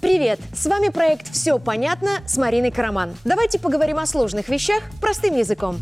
Привет! С вами проект «Все понятно» с Мариной Караман. Давайте поговорим о сложных вещах простым языком.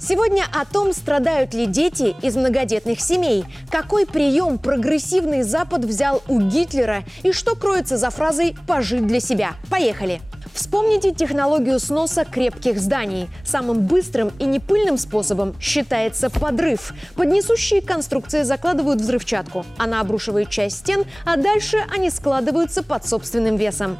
Сегодня о том, страдают ли дети из многодетных семей, какой прием прогрессивный Запад взял у Гитлера и что кроется за фразой «пожить для себя». Поехали! Вспомните технологию сноса крепких зданий. Самым быстрым и непыльным способом считается подрыв. Под несущие конструкции закладывают взрывчатку. Она обрушивает часть стен, а дальше они складываются под собственным весом.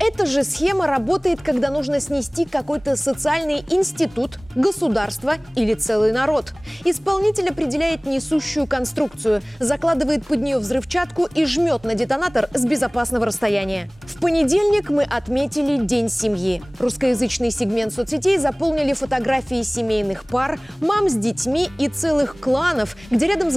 Эта же схема работает, когда нужно снести какой-то социальный институт, государство или целый народ. Исполнитель определяет несущую конструкцию, закладывает под нее взрывчатку и жмет на детонатор с безопасного расстояния. В понедельник мы отметили День семьи. Русскоязычный сегмент соцсетей заполнили фотографии семейных пар, мам с детьми и целых кланов, где рядом с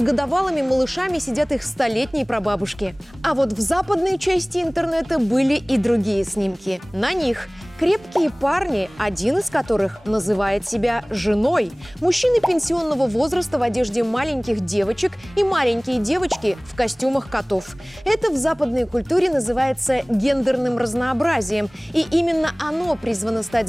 годовалыми малышами сидят их столетние прабабушки. А вот в западной части интернета были и другие снимки. На них крепкие парни, один из которых называет себя женой. Мужчины пенсионного возраста в одежде маленьких девочек и маленькие девочки в костюмах котов. Это в западной культуре называется гендерным разнообразием. И именно оно призвано стать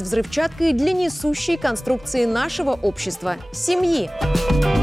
взрывчаткой для несущей конструкции нашего общества – семьи. Стратегия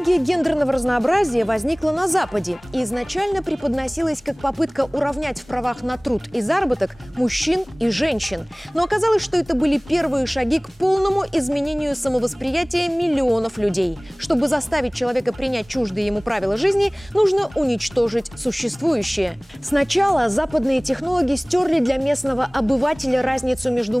гендерного разнообразия возникла на Западе и изначально преподносилась как попытка уравнять в правах на труд и заработок мужчин и женщин. Но оказалось, что это были первые шаги к полному изменению самовосприятия миллионов людей. Чтобы заставить человека принять чуждые ему правила жизни, нужно уничтожить существующее. Сначала западные технологии стерли для местного обывателя разницу между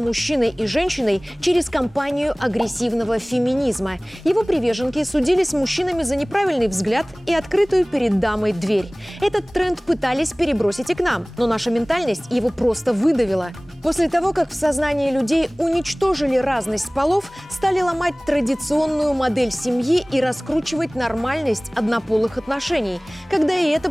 мужчиной и женщиной через кампанию агрессивного феминизма. Его приверженки судились мужчинами мужчинами за неправильный взгляд и открытую перед дамой дверь. Этот тренд пытались перебросить и к нам, но наша ментальность его просто выдавила. После того, как в сознании людей уничтожили разность полов, стали ломать традиционную модель семьи и раскручивать нормальность однополых отношений. Когда и это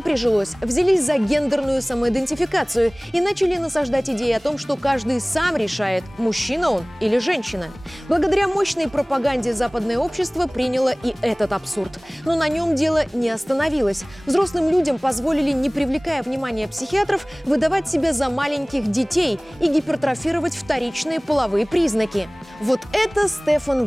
прижилось, взялись за гендерную самоидентификацию и начали насаждать идеи о том, что каждый сам решает, мужчина он или женщина. Благодаря мощной пропаганде западное общество приняло и этот абсурд. Но на нем дело не остановилось. Взрослым людям позволили, не привлекая внимания психиатров, выдавать себя за маленьких детей и гипертрофировать вторичные половые признаки. Вот это Стефан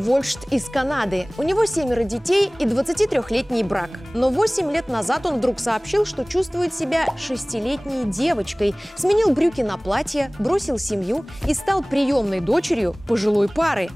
Вольшт из Канады. У него семеро детей и 23-летний брак. Но 8 лет назад он вдруг сообщил, что чувствует себя шестилетней девочкой, сменил брюки на платье, бросил семью и стал приемной дочерью пожилой пары.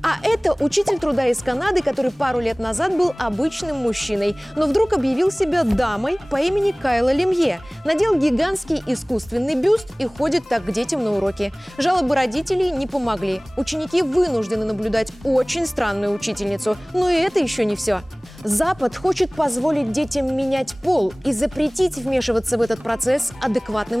А это учитель труда из Канады, который пару лет назад был обычным мужчиной, но вдруг объявил себя дамой по имени Кайла Лемье. Надел гигантский искусственный бюст и ходит так к детям на уроки. Жалобы родителей не помогли. Ученики вынуждены наблюдать очень странную учительницу. Но и это еще не все. Запад хочет позволить детям менять пол и запретить вмешиваться в этот процесс адекватным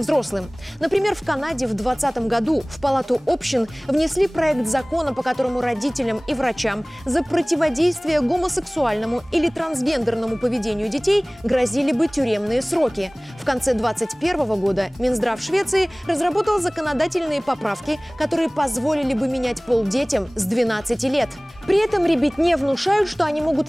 взрослым. Например, в Канаде в 2020 году в Палату общин внесли проект закона, по которому родителям и врачам за противодействие гомосексуальному или трансгендерному поведению детей грозили бы тюремные сроки. В конце 2021 года Минздрав Швеции разработал законодательные поправки, которые позволили бы менять пол детям с 12 лет. При этом ребятне внушают, что они могут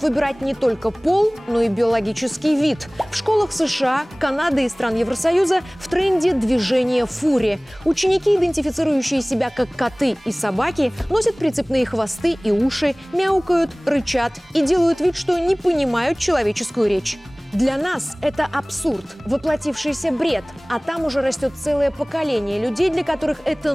выбирать не только пол, но и биологический вид. В школах США, Канады и стран Евросоюза в тренде движение фури. Ученики, идентифицирующие себя как коты и собаки, носят прицепные хвосты и уши, мяукают, рычат и делают вид, что не понимают человеческую речь. Для нас это абсурд, воплотившийся бред, а там уже растет целое поколение людей, для которых это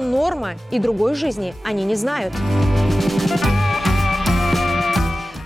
норма, и другой жизни они не знают.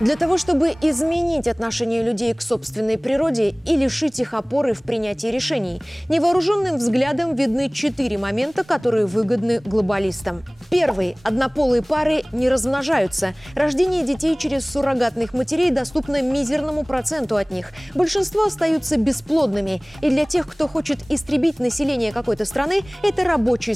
Для того, чтобы изменить отношение людей к собственной природе и лишить их опоры в принятии решений, невооруженным взглядом видны четыре момента, которые выгодны глобалистам. Первый. Однополые пары не размножаются. Рождение детей через суррогатных матерей доступно мизерному проценту от них. Большинство остаются бесплодными. И для тех, кто хочет истребить население какой-то страны, это рабочий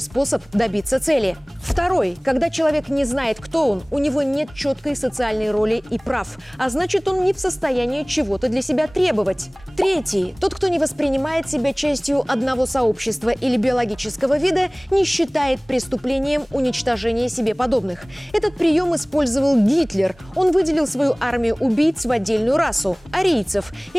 способ добиться цели. Второй. Когда человек не знает, кто он, у него нет четкой социальной роли и прав прав, а значит, он не в состоянии чего-то для себя требовать. Третий. Тот, кто не воспринимает себя частью одного сообщества или биологического вида, не считает преступлением уничтожение себе подобных. Этот прием использовал Гитлер. Он выделил свою армию убийц в отдельную расу – арийцев. И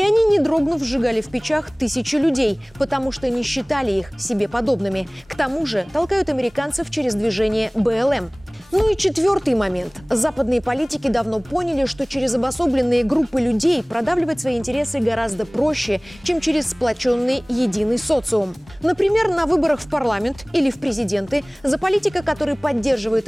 они, не дрогнув, сжигали в печах тысячи людей, потому что не считали их себе подобными. К тому же толкают американцев через движение БЛМ. Ну и четвертый момент. Западные политики давно поняли, что через обособленные группы людей продавливать свои интересы гораздо проще, чем через сплоченный единый социум. Например, на выборах в парламент или в президенты за политика, который поддерживает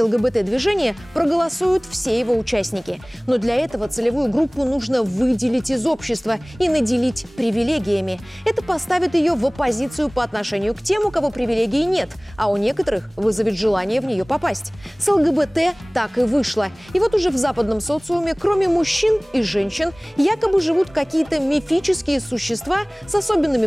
ЛГБТ-движение, проголосуют все его участники. Но для этого целевую группу нужно выделить из общества и наделить привилегиями. Это поставит ее в оппозицию по отношению к тем, у кого привилегий нет, а у некоторых вызовет желание в нее попасть. С ЛГБТ ЛГБТ так и вышло. И вот уже в западном социуме, кроме мужчин и женщин, якобы живут какие-то мифические существа с особенными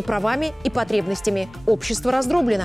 правами и потребностями. Общество раздроблено.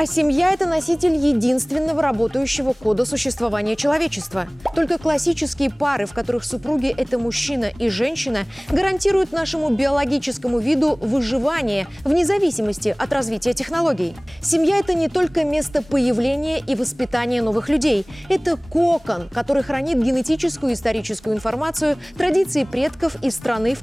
А семья – это носитель единственного работающего кода существования человечества. Только классические пары, в которых супруги – это мужчина и женщина, гарантируют нашему биологическому виду выживание вне зависимости от развития технологий. Семья – это не только место появления и воспитания новых людей. Это кокон, который хранит генетическую и историческую информацию, традиции предков и страны, в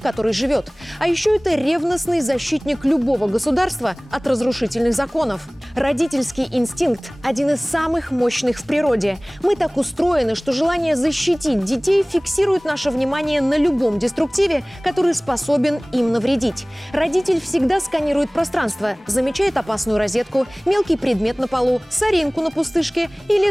которой живет. А еще это ревностный защитник любого государства от разрушительных законов. Ради Родительский инстинкт – один из самых мощных в природе. Мы так устроены, что желание защитить детей фиксирует наше внимание на любом деструктиве, который способен им навредить. Родитель всегда сканирует пространство, замечает опасную розетку, мелкий предмет на полу, соринку на пустышке или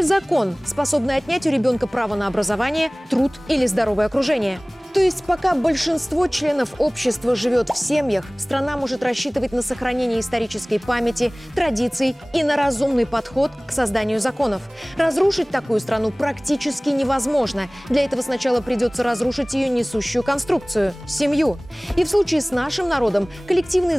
закон, способный отнять у ребенка право на образование, труд или здоровое окружение. То есть пока большинство членов общества живет в семьях, страна может рассчитывать на сохранение исторической памяти, традиций и на разумный подход к созданию законов. Разрушить такую страну практически невозможно. Для этого сначала придется разрушить ее несущую конструкцию – семью. И в случае с нашим народом коллективный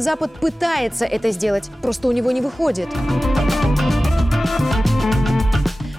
Запад пытается это сделать, просто у него не выходит.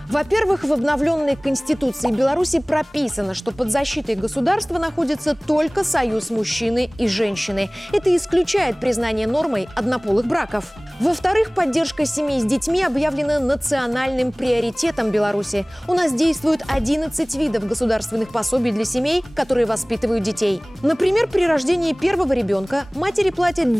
Во-первых, в обновленной Конституции Беларуси прописано, что под защитой государства находится только союз мужчины и женщины. Это исключает признание нормой однополых браков. Во-вторых, поддержка семей с детьми объявлена национальным приоритетом Беларуси. У нас действует 11 видов государственных пособий для семей, которые воспитывают детей. Например, при рождении первого ребенка матери платят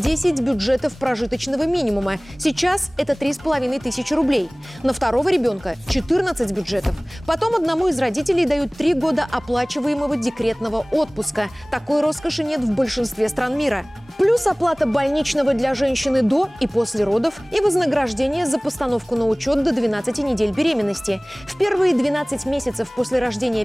10 бюджетов прожиточного минимума. Сейчас это 3,5 тысячи рублей. На второго ребенка – 14 бюджетов. Потом одному из родителей дают 3 года оплачиваемого декретного отпуска. Такой роскоши нет в большинстве стран мира. Плюс оплата больничного для женщины до и после родов и вознаграждение за постановку на учет до 12 недель беременности. В первые 12 месяцев после рождения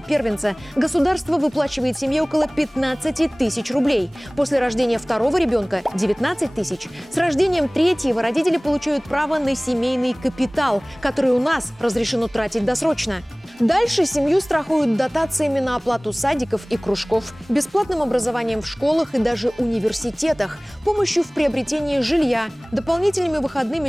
первенца государство выплачивает семье около 15 тысяч рублей. После рождения второго ребенка – 19 тысяч. С рождением третьего родители получают право на семейный капитал, который у нас разрешено тратить досрочно. Дальше семью страхуют дотациями на оплату садиков и кружков, бесплатным образованием в школах и даже университетах, помощью в приобретении жилья, дополнительными выходными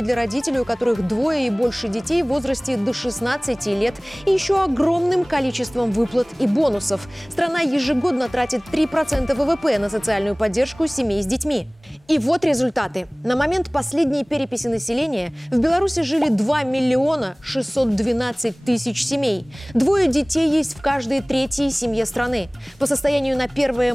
для родителей, у которых двое и больше детей в возрасте до 16 лет, и еще огромным количеством выплат и бонусов. Страна ежегодно тратит 3% ВВП на социальную поддержку семей с детьми. И вот результаты. На момент последней переписи населения в Беларуси жили 2 миллиона 612 тысяч семей. Двое детей есть в каждой третьей семье страны. По состоянию на 1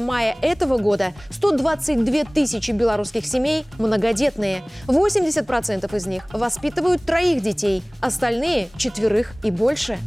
мая этого года 122 тысячи белорусских семей многодетные. 80% из них воспитывают троих детей, остальные – четверых и больше.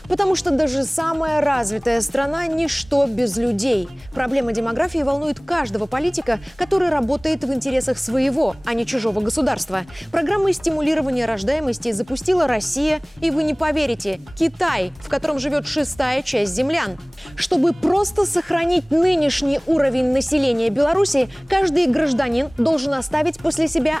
Потому что даже самая развитая страна – ничто без людей. Проблема демографии волнует каждого политика, который работает в интересах своего, а не чужого государства. Программы стимулирования рождаемости запустила Россия, и вы не поверите – Китай, в котором живет шестая часть землян. Чтобы просто сохранить нынешний уровень населения Беларуси, каждый гражданин должен оставить после себя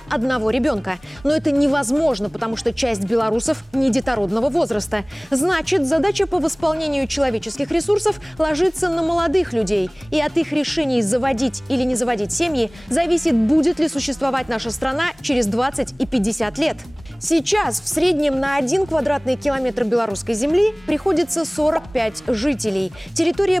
одного ребенка. Но это невозможно, потому что часть белорусов не детородного возраста. Значит, за Задача по восполнению человеческих ресурсов ложится на молодых людей, и от их решений заводить или не заводить семьи зависит, будет ли существовать наша страна через 20 и 50 лет. Сейчас в среднем на один квадратный километр белорусской земли приходится 45 жителей. Территория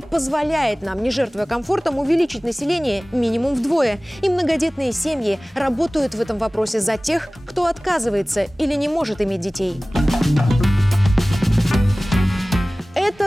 позволяет нам, не жертвуя комфортом, увеличить население минимум вдвое. И многодетные семьи работают в этом вопросе за тех, кто отказывается или не может иметь детей.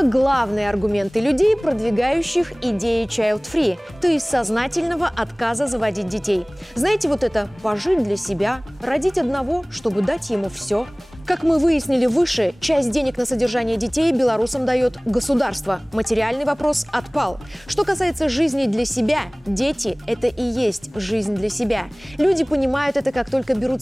Главные аргументы людей, продвигающих идеи child-free, то есть сознательного отказа заводить детей. Знаете, вот это «пожить для себя», «родить одного, чтобы дать ему все», как мы выяснили выше, часть денег на содержание детей белорусам дает государство. Материальный вопрос отпал. Что касается жизни для себя, дети – это и есть жизнь для себя. Люди понимают это, как только берут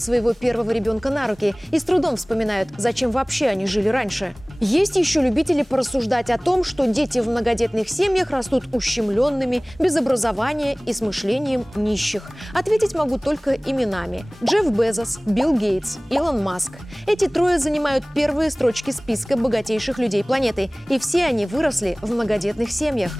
своего первого ребенка на руки и с трудом вспоминают, зачем вообще они жили раньше. Есть еще любители порассуждать о том, что дети в многодетных семьях растут ущемленными, без образования и с мышлением нищих. Ответить могу только именами. Джефф Безос, Билл Гейтс, Илон Маск. Эти трое занимают первые строчки списка богатейших людей планеты, и все они выросли в многодетных семьях.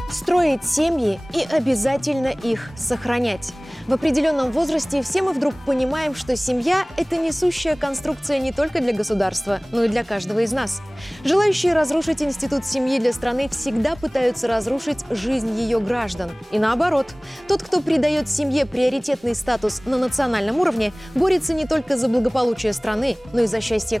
Строить семьи и обязательно их сохранять. В определенном возрасте все мы вдруг понимаем, что семья – это несущая конструкция не только для государства, но и для каждого из нас. Желающие разрушить институт семьи для страны всегда пытаются разрушить жизнь ее граждан. И наоборот, тот, кто придает семье приоритетный статус на национальном уровне, борется не только за благополучие страны, но и за счастье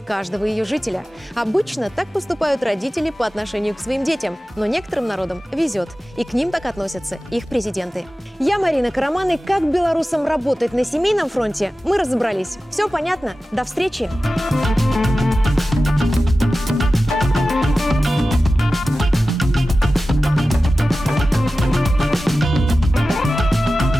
каждого ее жителя. Обычно так поступают родители по отношению к своим детям, но некоторым народам везет, и к ним так относятся их президенты. Я Марина Караман, и как белорусам работать на семейном фронте, мы разобрались. Все понятно? До встречи!